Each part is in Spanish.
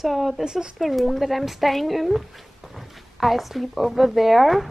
So this is the room that I'm staying in. I sleep over there.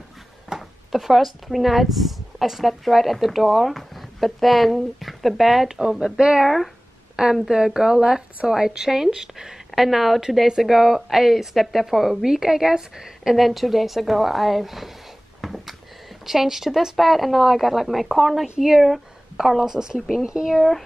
The first three nights I slept right at the door, but then the bed over there, um, the girl left, so I changed. And now two days ago I slept there for a week, I guess, and then two days ago I changed to this bed, and now I got like my corner here. Carlos is sleeping here.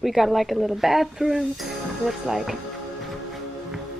We got like a little bathroom. It's like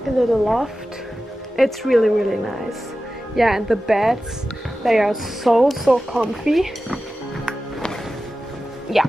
a little loft. It's really really nice. Yeah, and the beds they are so so comfy. Yeah.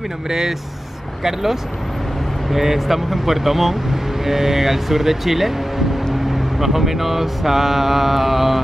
Mi nombre es Carlos. Eh, estamos en Puerto Montt, eh, al sur de Chile. Más o menos a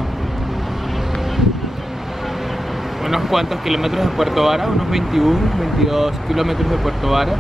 unos cuantos kilómetros de Puerto Vara, unos 21, 22 kilómetros de Puerto Vara.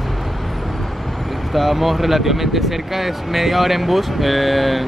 Estamos relativamente cerca, es media hora en bus, eh,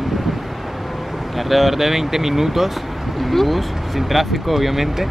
alrededor de 20 minutos en bus, sin tráfico obviamente.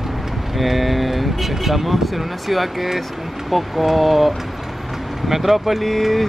Eh, estamos en una ciudad que es un poco metrópolis,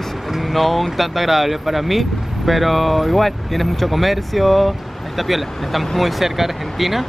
no un tanto agradable para mí, pero igual, tienes mucho comercio, está piola. Estamos muy cerca de Argentina.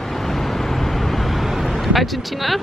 Argentina.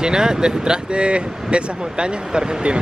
China, detrás de esas montañas está Argentina.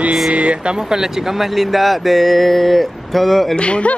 Y estamos con la chica más linda de todo el mundo,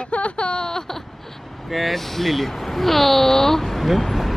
que es Lili. Oh. ¿No?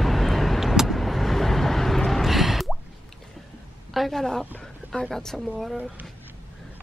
I got up. I got some water.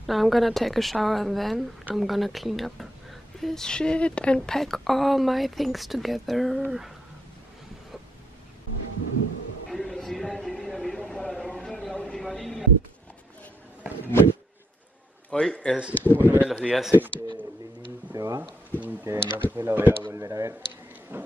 Now I'm gonna take a shower and then I'm gonna clean up this shit and pack all my things together. Hoy es uno de los días en que Lili se va y que no sé si la voy a volver a ver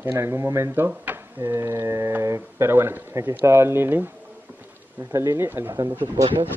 en algún momento. Eh, pero bueno, aquí está Lili. Aquí está Lili alistando sus cosas.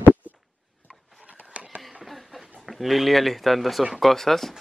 Lili alistando sus cosas.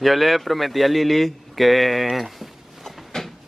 Yo le prometí a Lili que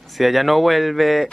si ella no vuelve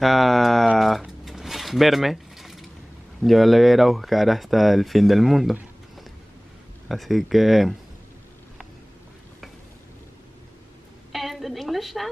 a verme, yo le voy a ir a buscar hasta el fin del mundo. Así que And in English now?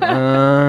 ah,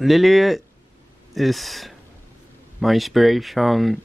Lily is my inspiration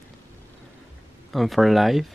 um, for life.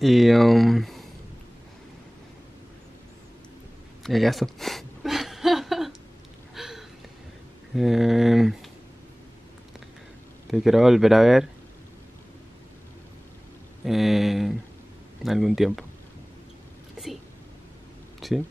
Y um, y eso. Em, te quiero volver a ver en algún tiempo. Sí. ¿Sí?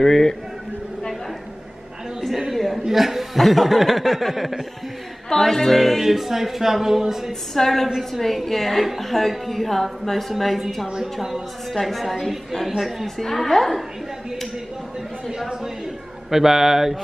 Three. Yeah. Bye, Lily. Safe travels. It's so lovely to meet you. I hope you have the most amazing time on travels. Stay safe and hope hopefully see you again. Bye bye.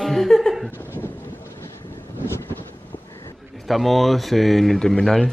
Estamos en el terminal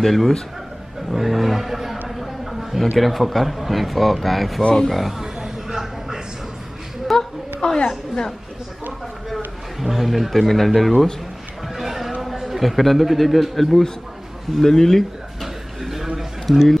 del bus. Eh, no quiere enfocar. Enfoca, enfoca. Oh yeah, no. Estamos en el terminal del bus. Esperando que llegue el, el bus de Lily. Lily.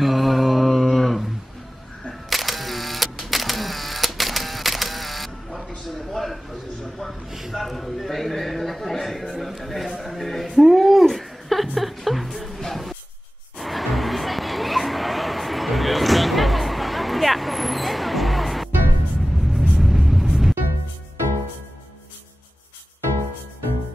No.